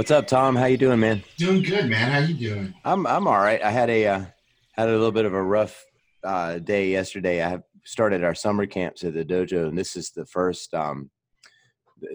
What's up, Tom? How you doing, man? Doing good, man. How you doing? I'm I'm all right. I had a uh, had a little bit of a rough uh, day yesterday. I started our summer camps at the dojo, and this is the first um,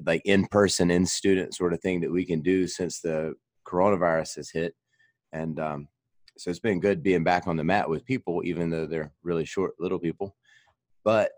like in person, in student sort of thing that we can do since the coronavirus has hit. And um, so it's been good being back on the mat with people, even though they're really short little people. But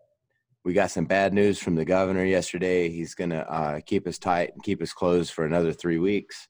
we got some bad news from the governor yesterday. He's going to uh, keep us tight and keep us closed for another three weeks.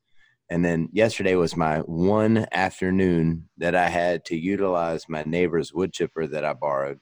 And then yesterday was my one afternoon that I had to utilize my neighbor's wood chipper that I borrowed.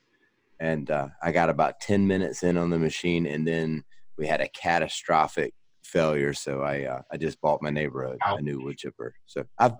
And uh, I got about 10 minutes in on the machine, and then we had a catastrophic failure. So I uh, I just bought my neighbor a, a, new wood chipper. So I've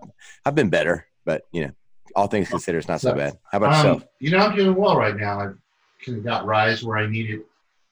I've been better, but you know, all things considered, it's not so bad. How about um, yourself? You know, I'm doing well right now. I've kind of got rise where I needed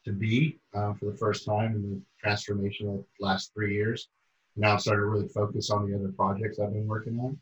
to be uh, for the first time in the transformation of the last three years. Now I'm starting to really focus on the other projects I've been working on.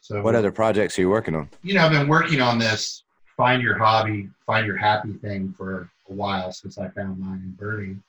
So, what other projects are you working on? You know, I've been working on this find your hobby, find your happy thing for a while since I found mine in birding.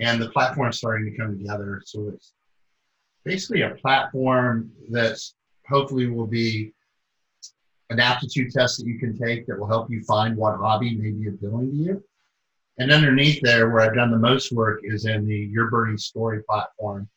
And the platform's starting to come together. So it's basically a platform that's hopefully will be an aptitude test that you can take that will help you find what hobby may be appealing to you. And underneath there, where I've done the most work is in the Your Birding Story platform.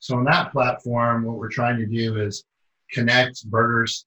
So on that platform, what we're trying to do is connect birders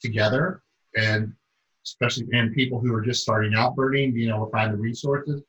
together and especially and people who are just starting out birding, being able to find the resources.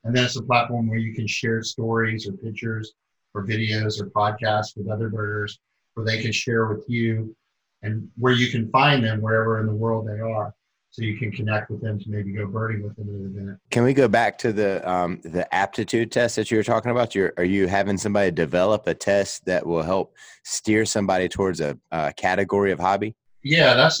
And then it's a platform where you can share stories or pictures or videos or podcasts with other birders where they can share with you and where you can find them wherever in the world they are so you can connect with them to maybe go birding with them at an event. Can we go back to the um, the aptitude test that you were talking about? You're, are you having somebody develop a test that will help steer somebody towards a, a category of hobby? Yeah, that's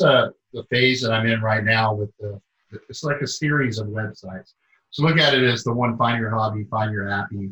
a the phase that I'm in right now with the. It's like a series of websites. So look at it as the one find your hobby, find your happy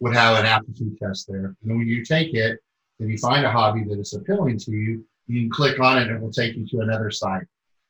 would have an aptitude test there. And when you take it, then you find a hobby that is appealing to you, you can click on it and it will take you to another site.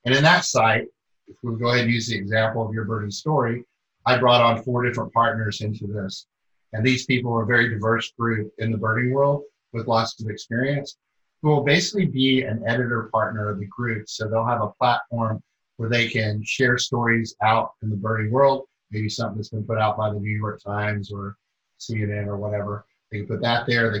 And in that site, if we go ahead and use the example of your birding story, I brought on four different partners into this. And these people are a very diverse group in the birding world with lots of experience who will basically be an editor partner of the group. So they'll have a platform where they can share stories out in the birding world, maybe something that's been put out by the New York Times or CNN or whatever. They can put that there. They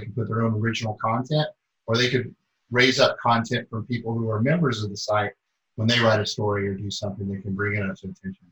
can put their own original content, or they could raise up content from people who are members of the site when they write a story or do something they can bring it up to attention.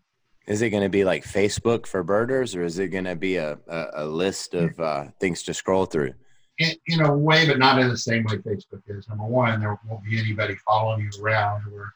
Is it going to be like Facebook for birders, or is it going to be a, a, a list of uh, things to scroll through? In, in, a way, but not in the same way Facebook is. Number one, there won't be anybody following you around or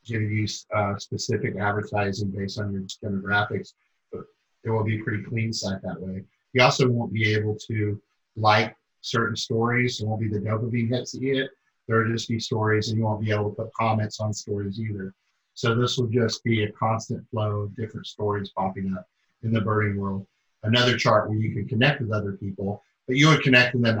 giving you uh, specific advertising based on your demographics. But it will be a pretty clean site that way. You also won't be able to like certain stories. It won't be the dopamine hits that you get there will just be stories and you won't be able to put comments on stories either. So this will just be a constant flow of different stories popping up in the birding world. Another chart where you can connect with other people, but you would connect with them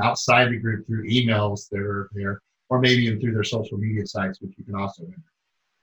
outside the group through emails that are there, or maybe even through their social media sites, which you can also enter.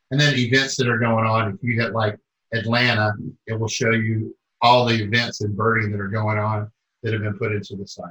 And then events that are going on. If you hit like Atlanta, it will show you all the events in birding that are going on that have been put into the site.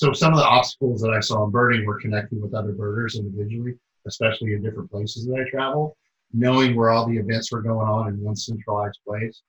So some of the obstacles that I saw in birding were connecting with other birders individually, especially in different places that I traveled, knowing where all the events were going on in one centralized place,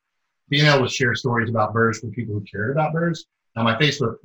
being able to share stories about birds with people who cared about birds. Now my Facebook,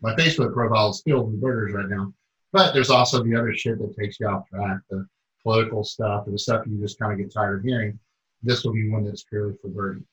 my Facebook profile is filled with birders right now, but there's also the other shit that takes you off track, the political stuff, the stuff you just kind of get tired of hearing. This will be one that's purely for birding.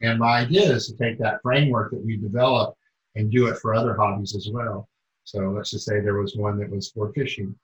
And my idea is to take that framework that we developed and do it for other hobbies as well. So let's just say there was one that was for fishing,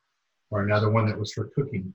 or another one that was for cooking,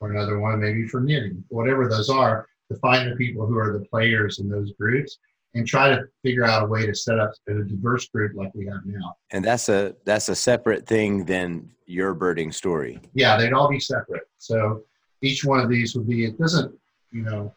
or another one maybe for knitting, whatever those are, to find the people who are the players in those groups and try to figure out a way to set up a diverse group like we have now. And that's a that's a separate thing than your birding story. Yeah, they'd all be separate. So each one of these would be it doesn't, you know,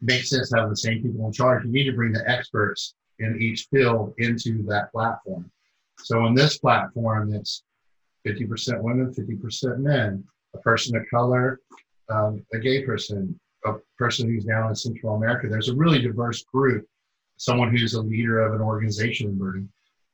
make sense having the same people in charge. You need to bring the experts in each field into that platform. So in this platform, it's 50% women, 50% men, a person of color, um, a gay person, a person who's now in Central America. There's a really diverse group, someone who's a leader of an organization in birding.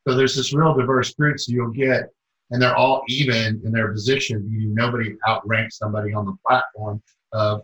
So there's this real diverse group. So you'll get and they're all even in their position. Nobody outranks somebody on the platform of.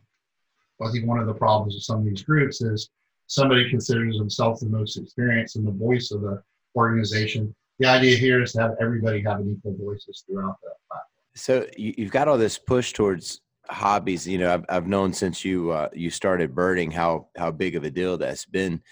I think one of the problems with some of these groups is somebody considers themselves the most experienced and the voice of the organization. The idea here is to have everybody have an equal voices throughout that platform. So you've got all this push towards hobbies. You know, I've, I've known since you uh, you started birding how how big of a deal that's been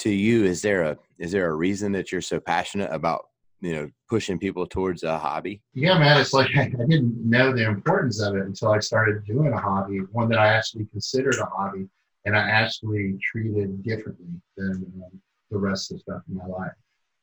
to you. Is there a is there a reason that you're so passionate about you know pushing people towards a hobby yeah man it's like i didn't know the importance of it until i started doing a hobby one that i actually considered a hobby and i actually treated differently than um, the rest of the stuff in my life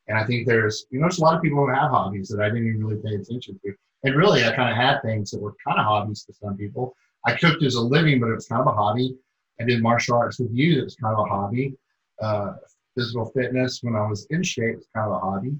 and i think there's you know there's a lot of people who have hobbies that i didn't even really pay attention to and really i kind of had things that were kind of hobbies to some people i cooked as a living but it was kind of a hobby i did martial arts with you that was kind of a hobby uh, physical fitness when i was in shape was kind of a hobby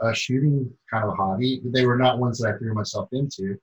uh, shooting kind of a hobby. They were not ones that I threw myself into.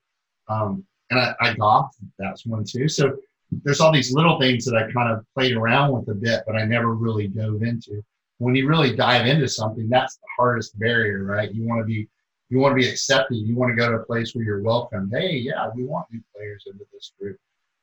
Um, and I, I golf, that's one too. So there's all these little things that I kind of played around with a bit, but I never really dove into. When you really dive into something, that's the hardest barrier, right? You want to be you want to be accepted. You want to go to a place where you're welcome. Hey, yeah, we want new players into this group,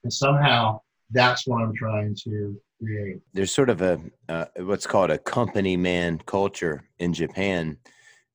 and somehow that's what I'm trying to create. There's sort of a uh, what's called a company man culture in Japan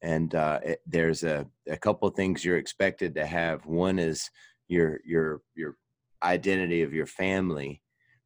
and uh, it, there's a, a couple things you're expected to have one is your your your identity of your family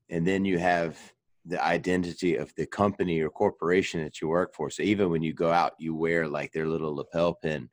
and then you have the identity of the company or corporation that you work for so even when you go out you wear like their little lapel pin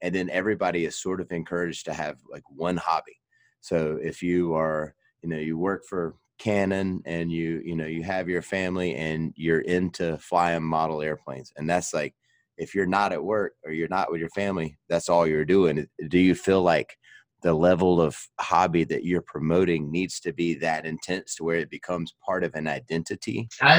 and then everybody is sort of encouraged to have like one hobby so if you are you know you work for canon and you you know you have your family and you're into flying model airplanes and that's like if you're not at work or you're not with your family, that's all you're doing. Do you feel like the level of hobby that you're promoting needs to be that intense to where it becomes part of an identity? I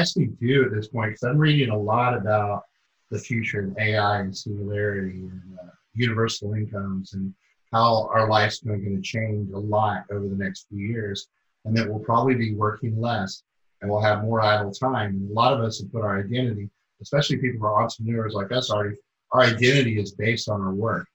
actually do at this point because I'm reading a lot about the future of AI and singularity and uh, universal incomes and how our life's going to change a lot over the next few years, and that we'll probably be working less and we'll have more idle time. And a lot of us have put our identity especially people who are entrepreneurs like us, our, our identity is based on our work.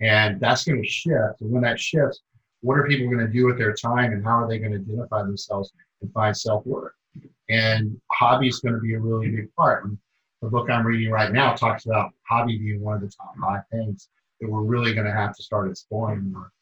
And that's going to shift. And when that shifts, what are people going to do with their time and how are they going to identify themselves and find self worth? And hobby is going to be a really big part. And the book I'm reading right now talks about hobby being one of the top five things that we're really going to have to start exploring more.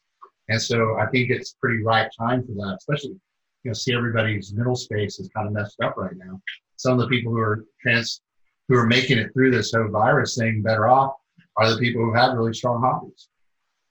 And so I think it's pretty right time for that, especially, you know, see everybody's middle space is kind of messed up right now. Some of the people who are trans who are making it through this whole virus thing better off are the people who have really strong hobbies.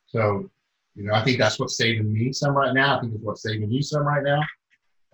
So, you know, I think that's what's saving me some right now. I think it's what's saving you some right now.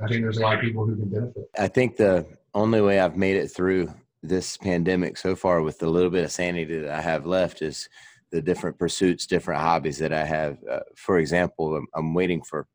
I think there's a lot of people who can benefit. I think the only way I've made it through this pandemic so far with the little bit of sanity that I have left is the different pursuits, different hobbies that I have. Uh, for example, I'm, I'm waiting for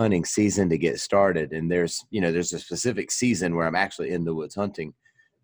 hunting season to get started and there's you know there's a specific season where i'm actually in the woods hunting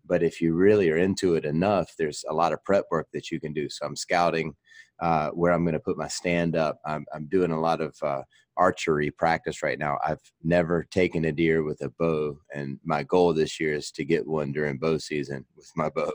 but if you really are into it enough there's a lot of prep work that you can do. So i'm scouting uh, where i'm going to put my stand up. I'm, I'm doing a lot of uh, archery practice right now. I've never taken a deer with a bow and my goal this year is to get one during bow season with my bow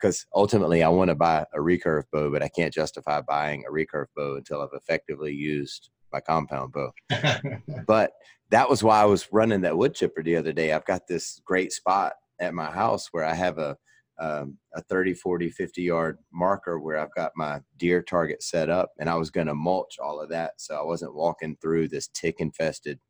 because ultimately i want to buy a recurve bow but i can't justify buying a recurve bow until i've effectively used my compound bow. But that was why i was running that wood chipper the other day. I've got this great spot at my house where I have a um, a 30, 40, 50 yard marker where I've got my deer target set up and I was going to mulch all of that. So I wasn't walking through this tick infested,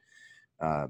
uh,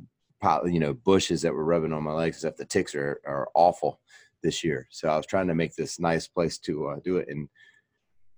you know, bushes that were rubbing on my legs except the ticks are, are awful this year. So I was trying to make this nice place to uh, do it. And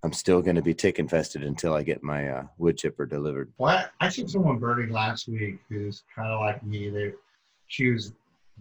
I'm still going to be tick infested until I get my uh, wood chipper delivered. Well, I, I seen someone birding last week who's kind of like me. They, she was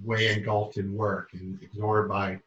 way engulfed in work and ignored by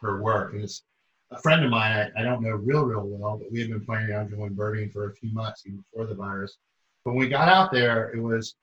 her work. And it's a friend of mine I, I don't know real, real well, but we had been planning on going birding for a few months even before the virus. But when we got out there, it was,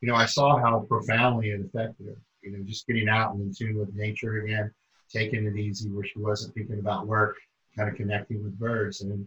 you know, I saw how profoundly it affected her. You know, just getting out and in tune with nature again, taking it easy where she wasn't thinking about work, kind of connecting with birds. And,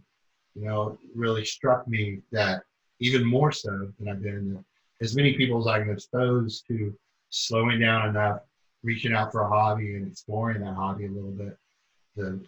you know, really struck me that even more so than I've been, as many people as I can expose to slowing down enough, reaching out for a hobby and exploring that hobby a little bit, the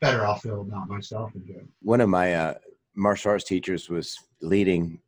better I'll feel about myself and doing. One of my uh, martial arts teachers was leading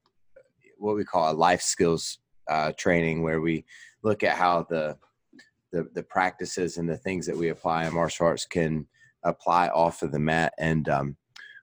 what we call a life skills uh, training, where we look at how the, the the practices and the things that we apply in martial arts can apply off of the mat. And um,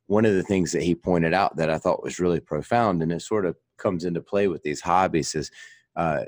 one of the things that he pointed out that I thought was really profound, and it sort of comes into play with these hobbies, is uh,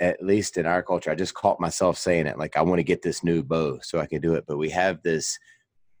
at least in our culture, I just caught myself saying it like I want to get this new bow so I can do it. But we have this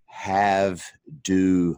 have, do,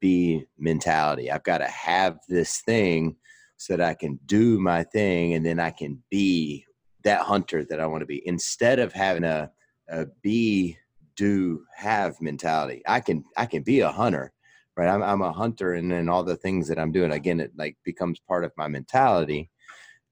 be mentality. I've got to have this thing so that I can do my thing and then I can be that hunter that I want to be instead of having a, a be, do, have mentality. I can I can be a hunter, right? I'm I'm a hunter and then all the things that I'm doing again it like becomes part of my mentality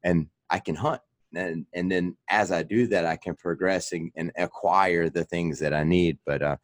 and I can hunt and and then as I do that, I can progress and, and acquire the things that I need. But uh,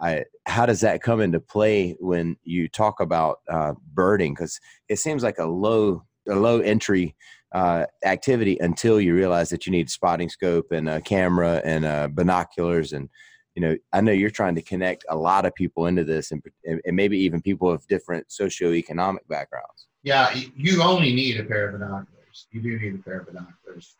I, how does that come into play when you talk about uh, birding? Because it seems like a low a low entry uh, activity until you realize that you need spotting scope and a camera and uh, binoculars and you know i know you're trying to connect a lot of people into this and, and maybe even people of different socioeconomic backgrounds yeah you only need a pair of binoculars binoculars. You do need a pair of binoculars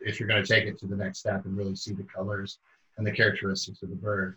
if you're going to take it to the next step and really see the colors and the characteristics of the bird.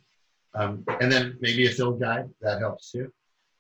Um, and then maybe a field guide that helps too.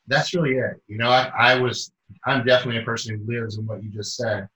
That's really it. You know, I, I was, I'm definitely a person who lives in what you just said.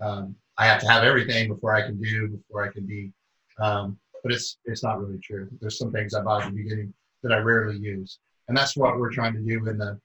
Um, I have to have everything before I can do, before I can be. Um, but it's it's not really true. There's some things I bought at the beginning that I rarely use, and that's what we're trying to do in the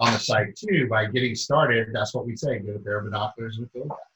on the site too. By getting started, that's what we say: get a pair of binoculars and a field guide.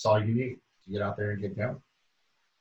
It's all you need to get out there and get going.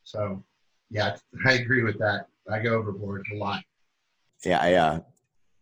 So, yeah, I agree with that. I go overboard a lot. Yeah, I uh,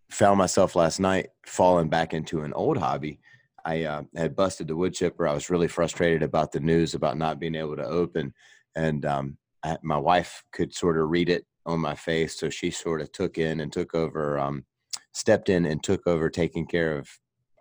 found myself last night falling back into an old hobby. I uh, had busted the wood chipper. I was really frustrated about the news about not being able to open, and um, I, my wife could sort of read it on my face, so she sort of took in and took over, um, stepped in and took over taking care of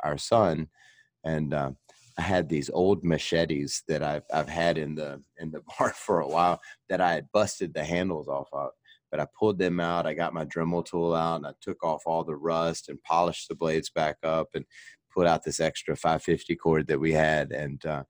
our son, and uh, I had these old machetes that I've I've had in the in the barn for a while that I had busted the handles off of. But I pulled them out. I got my Dremel tool out and I took off all the rust and polished the blades back up and put out this extra 550 cord that we had and uh,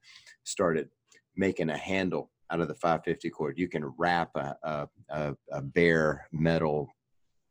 started making a handle out of the 550 cord. You can wrap a, a, a, a bare metal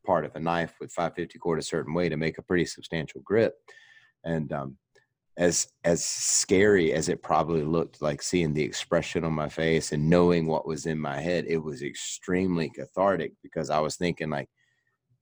part of a knife with 550 cord a certain way to make a pretty substantial grip. And um, as as scary as it probably looked like seeing the expression on my face and knowing what was in my head it was extremely cathartic because i was thinking like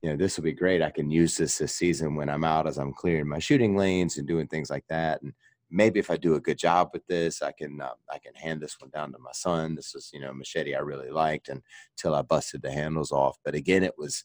you know this will be great. I can use this this season when i'm out as i'm clearing my shooting lanes and doing things like that and maybe if i do a good job with this i can uh, i can hand this one down to my son. This is you know machete i really liked until i busted the handles off. But again it was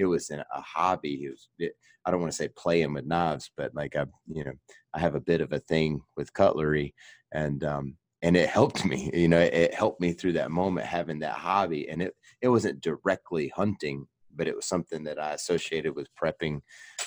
it was a hobby. Was, it, I don't want to say playing with knives, but like I, you know, I have a bit of a thing with cutlery, and um, and it helped me. You know, it helped me through that moment having that hobby, and it it wasn't directly hunting, but it was something that I associated with prepping,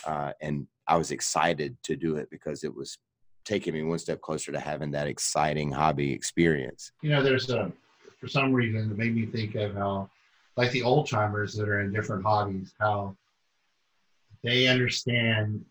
uh, and I was excited to do it because it was taking me one step closer to having that exciting hobby experience. You know, there's a for some reason it made me think of how like the old timers that are in different hobbies, how they understand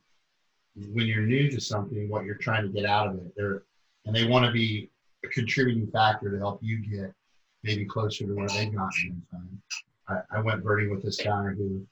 when you're new to something what you're trying to get out of it. They're and they want to be a contributing factor to help you get maybe closer to where they've gotten. I, I went birding with this guy who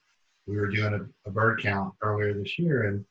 we were doing a, a bird count earlier this year, and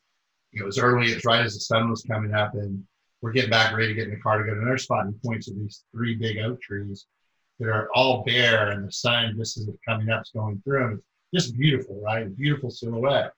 it was early. It was right as the sun was coming up, and we're getting back ready to get in the car to go to another spot. And points of these three big oak trees that are all bare and the sun just as it's coming up is going through them. It's just beautiful, right? A beautiful silhouette.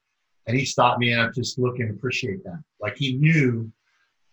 And he stopped me and I just look and appreciate that. Like he knew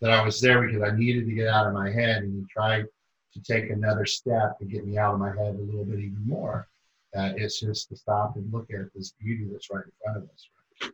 that I was there because I needed to get out of my head and he tried to take another step to get me out of my head a little bit even more. Uh, it's just to stop and look at this beauty that's right in front of us. Right?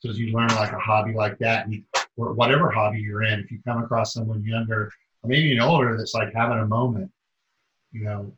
So as you learn like a hobby like that, and you, or whatever hobby you're in, if you come across someone younger or maybe even older that's like having a moment you know,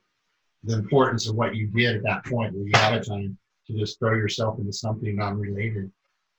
the importance of what you did at that point where you had a time to just throw yourself into something unrelated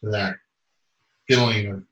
to that feeling of,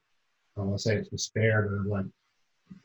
I want to say it's despair, but like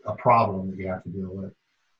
a problem that you have to deal with.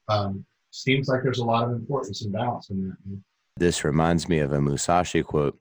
Um, seems like there's a lot of importance and balance in that. This reminds me of a Musashi quote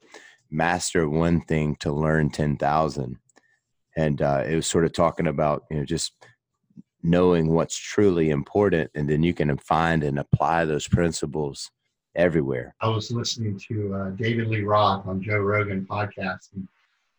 master one thing to learn 10,000. and uh, it was sort of talking about you know just knowing what's truly important, and then you can find and apply those principles everywhere. I was listening to uh, David Lee Roth on Joe Rogan podcast, and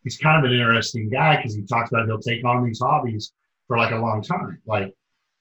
he's kind of an interesting guy because he talks about he'll take on these hobbies for like a long time, like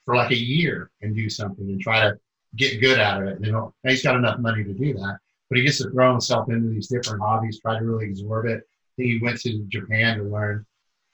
for like a year, and do something and try to get good at it. You know, he's got enough money to do that, but he gets to throw himself into these different hobbies, try to really absorb it. He went to Japan to learn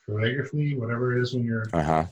calligraphy, whatever it is when you're uh-huh.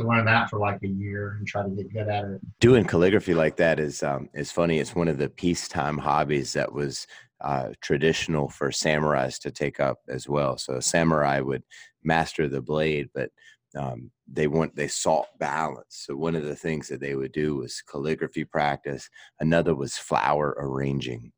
To learn that for like a year and try to get good at it. Doing calligraphy like that is um, is funny. It's one of the peacetime hobbies that was uh, traditional for samurais to take up as well. So a samurai would master the blade, but um, they want they sought balance. So one of the things that they would do was calligraphy practice. Another was flower arranging.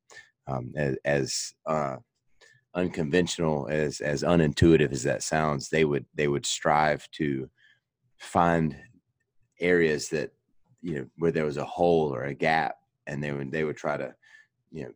Um, as, as uh, unconventional as as unintuitive as that sounds, they would they would strive to find areas that you know where there was a hole or a gap, and they would they would try to you know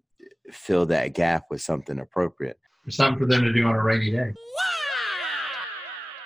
fill that gap with something appropriate. something for them to do on a rainy day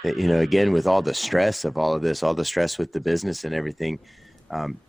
you know, again, with all the stress of all of this, all the stress with the business and everything, um,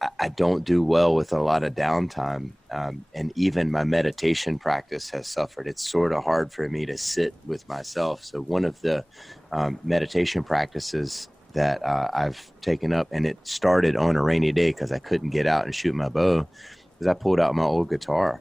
I, I, don't do well with a lot of downtime. Um, and even my meditation practice has suffered. It's sort of hard for me to sit with myself. So, one of the um, meditation practices that uh, I've taken up, and it started on a rainy day because I couldn't get out and shoot my bow, because I pulled out my old guitar.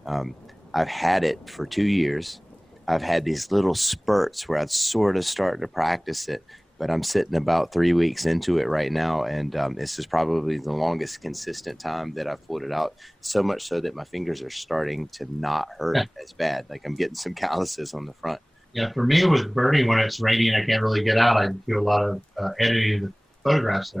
Um, I've had it for two years I've had these little spurts where I'd sort of start to practice it, but I'm sitting about three weeks into it right now, and um, this is probably the longest consistent time that I've pulled it out. So much so that my fingers are starting to not hurt as bad. Like I'm getting some calluses on the front. Yeah, for me with birding, when it's raining, I can't really get out. I do a lot of uh, editing the photographs that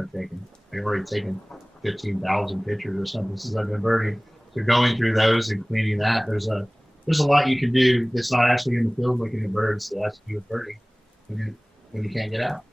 I've taken. I've already taken 15,000 pictures or something since I've been birding. So going through those and cleaning that, there's a there's a lot you can do that's not actually in the field looking at birds that has to do with birding when you when you can't get out.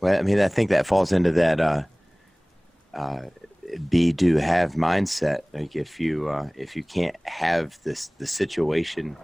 Well, I mean, I think that falls into that uh, uh, be do have mindset. Like if you uh, if you can't have this the situation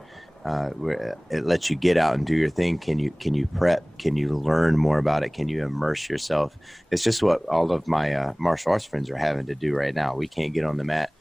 uh, where it lets you get out and do your thing, can you can you prep? Can you learn more about it? Can you immerse yourself? It's just what all of my uh, martial arts friends are having to do right now. We can't get on the mat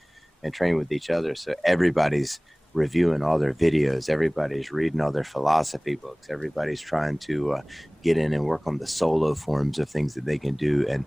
and train with each other, so everybody's reviewing all their videos. Everybody's reading all their philosophy books. Everybody's trying to uh, get in and work on the solo forms of things that they can do. And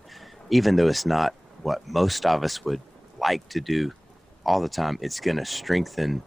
even though it's not what most of us would like to do all the time, it's going to strengthen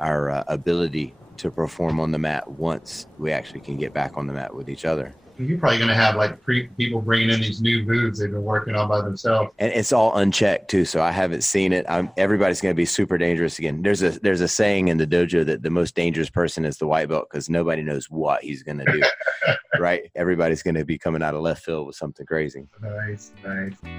our uh, ability to perform on the mat once we actually can get back on the mat with each other. You're probably going to have like pre- people bringing in these new moves they've been working on by themselves. And it's all unchecked too so i haven't seen it. I'm, everybody's going to be super dangerous again. There's a there's a saying in the dojo that the most dangerous person is the white belt because nobody knows what he's going to do right? Everybody's going to be coming out of left field with something crazy. Nice nice.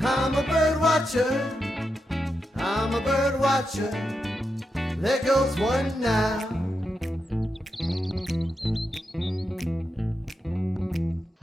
I'm a bird watcher. I'm a bird watcher. There goes one now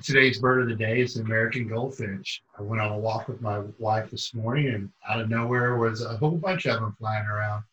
today's bird of the day is the American goldfinch. I went on a walk with my wife this morning, and out of nowhere was a whole bunch of them flying around.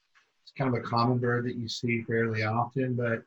It's kind of a common bird that you see fairly often, but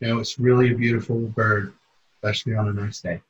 you know, it's really a beautiful bird, especially on a nice day.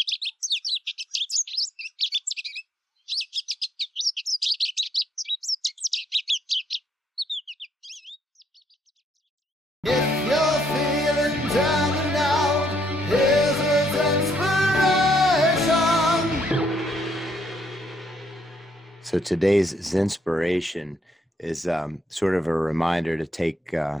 So today's inspiration is um, sort of a reminder to take uh,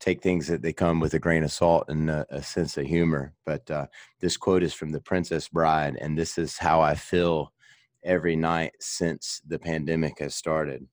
take things that they come with a grain of salt and a, a sense of humor. But uh, this quote is from The Princess Bride, and this is how I feel every night since the pandemic has started.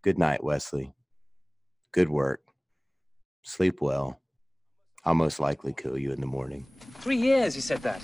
Good night, Westley. Good work. Sleep well. I'll most likely kill you in the morning. Three years, he said that.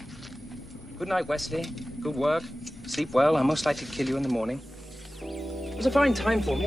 Good night, Westley. Good work. Sleep well. I'm most likely to kill you in the morning. It was a fine time for me.